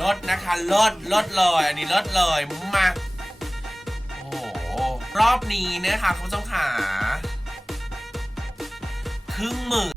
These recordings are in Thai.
ลดนะคะลดลดเลย อันนี้ลดเลยมาโอ้โหรอบนี้นะคะคุณผู้ชมขาครึ่งหมื่น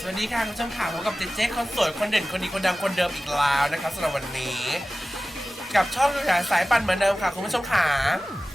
สวัสดีค่ะคุณผู้ชมค่ะพบกับเจเจคนสวยคนเด่นคนดีคนดังคนเดิมอีกแล้วนะครับสำหรับวันนี้ กับช่องขยาสายปั่นเหมือนเดิมค่ะ คุณผู้ชมขา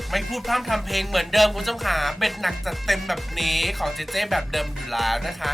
ไม่พูดพร่ำทำเพลงเหมือนเดิมคุณผู้ชมขาเบ็ดหนักจัดเต็มแบบนี้ของเจเจแบบเดิมอยู่แล้วนะคะ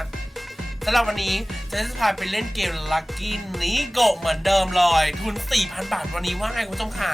สำหรับวันนี้เจเจจะพาไปเล่นเกมลัคกี้นิโกเหมือนเดิมเลยทุน 4,000 บาทวันนี้ว่าไงคุณผู้ชมขา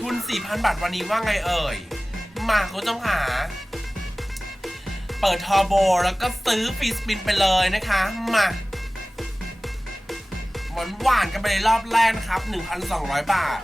ทุน 4,000 บาทวันนี้ว่าไงเอ่ยมาคุณผู้ชมขาเปิดทอร์โบแล้วก็ซื้อฟรีสปินไปเลยนะคะมา หวานหวานๆกันไปในรอบแรกนะครับ 1,200 บาท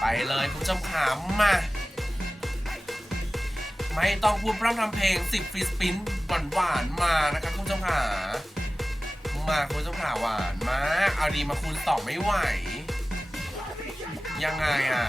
ไปเลยคุณผู้ชมขามา ไม่ต้องพูดพร่ำทำเพลง 10ฟรีสปินหวานหวานๆมานะครับคุณผู้ชมขามาคุณผู้ชมขาหวานมาเอาดีมาคูณสอไม่ไหว ยังไงอะ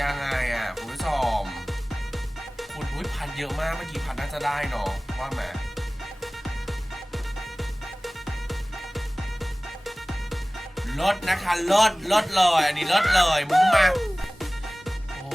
ยังไงอะคุณผู้ชมคุณอุ้ยพันเยอะมากเมื่อกี้พันน่าจะได้เนาะว่าไหม ลดนะคะลดลดเลยอันนี้ลดเลยมาโอ้โห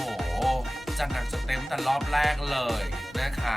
จัดหนักจะเต็มแต่รอบแรกเลยนะคะ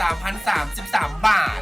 3,033บาท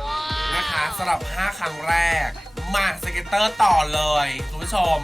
นะคะสำหรับ 5 ครั้งแรก มาสเก็ตเตอร์ต่อเลยคุณผู้ชม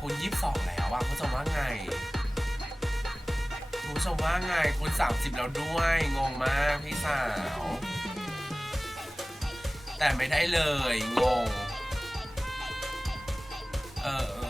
คุณยี่สิบสองแล้วอะคุณผู้ชมว่าไง คุณผู้ชมว่าไงคุณสามสิบแล้วด้วย งงมากพี่สาว แต่ไม่ได้เลย งง เออ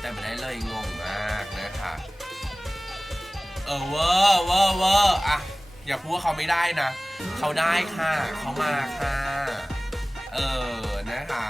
แต่ไม่ได้เลย งงมากนะคะเออเวอร์เวอร์เวอร์อะอย่าพูดว่าเขาไม่ได้นะ เขาได้ค่ะ เขามาค่ะ เออ นะคะ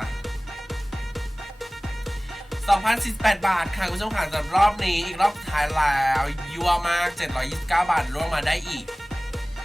2,048 บาทค่ะคุณผู้ชมค่ะสำหรับรอบนี้อีกรอบสุดท้ายแล้วยัวมาก 729 บาทร่วมมาได้อีก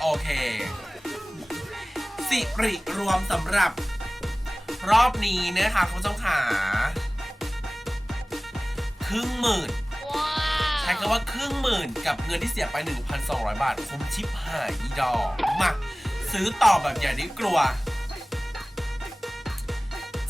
โอเค สิริรวมสำหรับ รอบนี้นะคะคุณผู้ชมค่ะครึ่งหมื่นใช้คำว่าครึ่งหมื่นกับเงินที่เสียไป 1,200 บาทคุ้มชิปหายอีดอกมาซื้อต่อแบบอย่าได้กลัว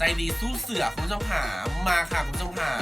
ใจดีสู้เสือคุณผู้ชมหามาค่ะคุณผู้ชมหา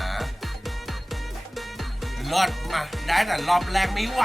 ลดมา ได้แต่รอบแรกไม่ไหว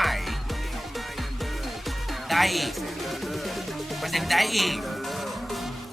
ได้อีก มันยังได้อีก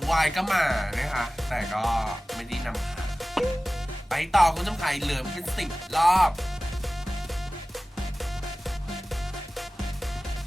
วายก็มานะคะ แต่ก็ไม่ได้นำไปต่อคุณผู้ชมขายเหลือเป็นสิบรอบ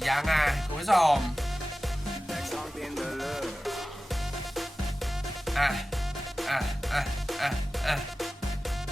ยังไงคุณผู้ชมอะ อะอะอะอะ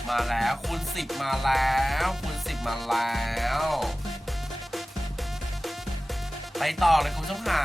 มาแล้วคูณสิบมาแล้วคูณสิบมาแล้ว ไปต่อเลยคุณผู้ชมหา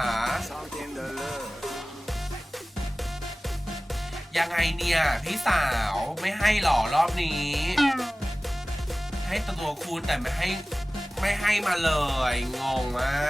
ยังไงเนี่ย พี่สาวไม่ให้หรอรอบนี้ ให้ตัวตัวคูณแต่ไม่ให้ไม่ให้มาเลย งงมาก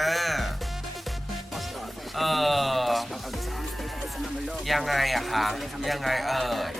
ยังไงอะคะยังไงเอ่ย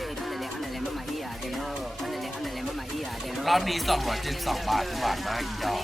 รอบนี้272บาทหวานมากอีดอก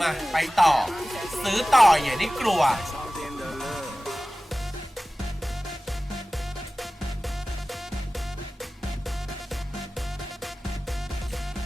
มาไปต่อ ซื้อต่ออย่าได้กลัว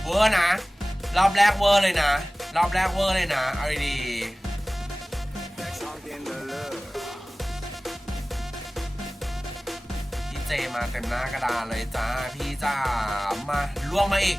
เวอร์นะ รอบแรกเวอร์เลยนะ รอบแรกเวอร์เลยนะ เอาดีๆ เจมาเต็มหน้ากระดานเลยจ้าพี่จ้ามาล่วงมาอีก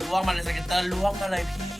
ล่วงมาเลยสเก็ตเตอร์ล่วงมาเลยพี่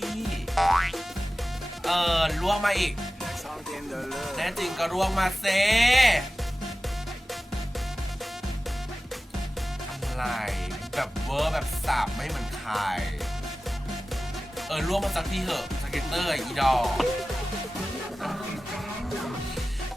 เออล่วงมาอีกแน่จริงก็ร่วงมาเซอะไรแบบเวอร์แบบสับไม่เหมือนใครเออร่วงมาสักทีเถอะสเก็ตเตอร์อีดอก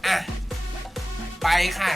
อะไปค่ะ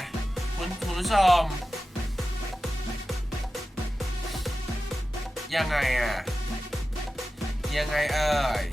คุณคุณผู้ชม ยังไงอะ ยังไงเอ่ย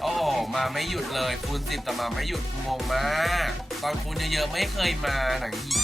โอ้โหมาไม่หยุดเลยคูณสิบแต่มาไม่หยุดงงมาก ตอนคูณเยอะๆไม่เคยมาหนังหี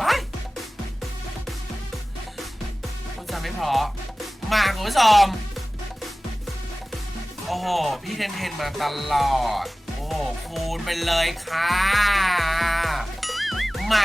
ว้ายพูดจาไม่พอ มาคุณผู้ชม โอ้โห พี่เทนเทนมาตลอด โอ้โหคูณไปเลยค่ะ มา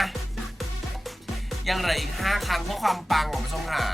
ยังเหลืออีก 5 ครั้งเพื่อความปังของผู้ชมหา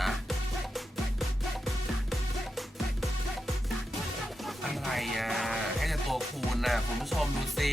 อะไรอะ ให้แต่ตัวคูณน่ะคุณผู้ชมดูสิ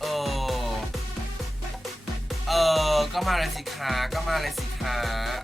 เออเออก็มาเลยสิคะก็มาเลยสิคะ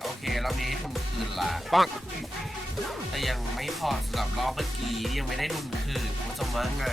โอเครอบนี้ให้ทุนคืนละปังแต่ยังไม่พอสำหรับรอบเมื่อกี้ยังไม่ได้ทุนคืนคุณผู้ชมว่าไง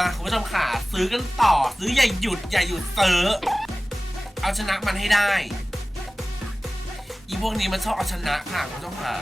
มาคุณผู้ชมค่ะซื้อกันต่อซื้ออย่าหยุดอย่าหยุดซื้อเอาชนะมันให้ได้ อีพวกนี้มันชอบเอาชนะค่ะคุณผู้ชมค่ะ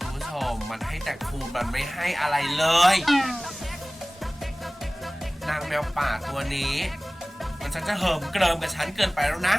คุณผู้ชมมันให้แต่คูณมันไม่ให้อะไรเลย นางแมวป่าตัวนี้ มันฉันจะเหิมเกริมกับฉันเกินไปแล้วนะ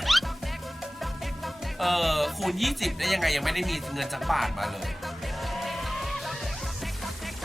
เออคูณ 20 ได้ยังไงยังไม่ได้มีเงินจักบาทมาเลย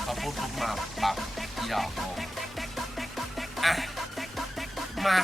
พอพูดปุ๊บมาปับอีดอกโงอะ มา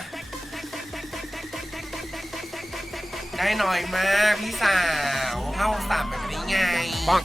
ได้หน่อยมากพี่สาวเข้าสามแบบนี้ไงปัง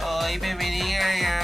เอ้ยเป็นไปได้ไงอะ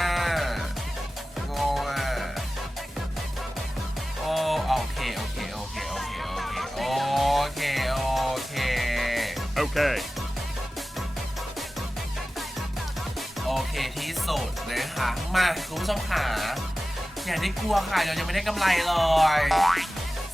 Okay. โอเคที่สุดนะคะมาคุณผู้ชมขาอย่าได้กลัวค่ะเรายังไม่ได้กำไรเลย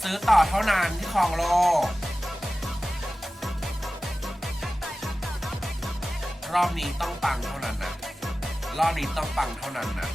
ซื้อต่อเท่านั้นที่คลองโลก รอบนี้ต้องปังเท่านั้นนะ รอบนี้ต้องปังเท่านั้นนะ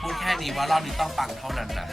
พูดแค่นี้ว่ารอบนี้ต้องปังเท่านั้นนะ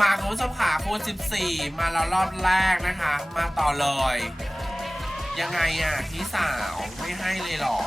มาคุณผู้ชมขาคูณ14 มาแล้วรอบแรกนะคะ มาต่อเลย ยังไงอะพี่สาวไม่ให้เลยเหรอ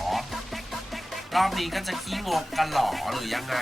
รอบนี้ก็จะขี้งกกันเหรอหรือยังไง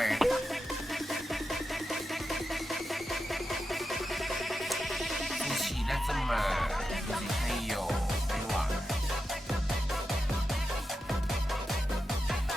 ซูชิน่าจะมาซูชิไฮโยไม่หวัง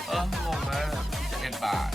เอองงมาก11บาท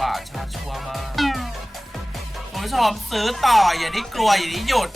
บาทชาชัวร์มาก ผู้ชมซื้อต่ออย่าได้กลัวอย่าได้หยุด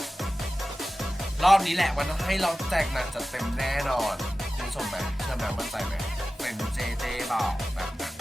รอบนี้แหละมันต้องให้เราแจกหนักจัดเต็มแน่นอนคุณผู้ชมไหมเชื่อไหมมั่นใจไหมเป็นเจเจบอกแบบนั้น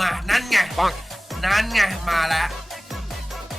มานั่นไงปังนั่นไงมาแล้ว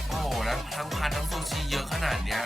โอ้โหแล้วทั้งพันทั้งซูชิเยอะขนาดเนี้ย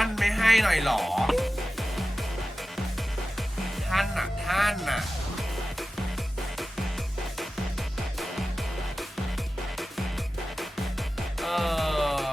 ท่านไม่ให้หน่อยหรอ ท่านน่ะ ท่านน่ะ เออ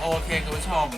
โอเคคุณผู้ชม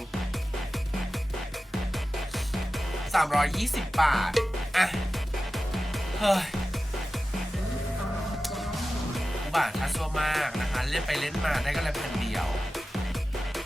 320 บาท อะ เฮ้ย บาทค่าซัวมากนะคะ เล่นไปเล่นมาได้ก็เลยพันเดียว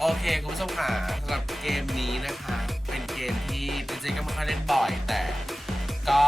โอเคคุณผู้ชมค่ะสำหรับเกมนี้นะคะ เป็นเกมที่จริงๆก็ไม่ค่อยเล่นบ่อยแต่ก็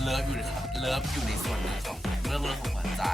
เลิฟอยู่นะครับเลิฟอยู่ในส่วนหนึ่งของเรื่องเรื่องของหัวใจ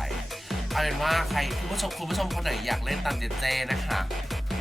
เอาเป็นว่าใครคุณผู้ชมคุณผู้ชมคนไหนอยากเล่นตามเจเจนะคะ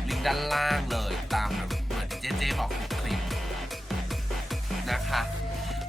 ลิงก์ด้านล่าง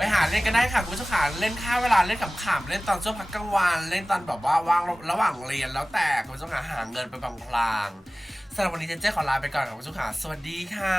ไปหาเล่นกันได้ค่ะคุณผู้ชมขาเล่นค่าเวลาเล่นขำๆเล่นตอนช่วงพักกลางวันเล่นตอนแบบว่าว่างระหว่างเรียนแล้วแต่คุณผู้ชมขาหาเงินไปบางพลางสำหรับวันนี้เจเจขอลาไปก่อนค่ะคุณผู้ชมขาสวัสดีค่ะ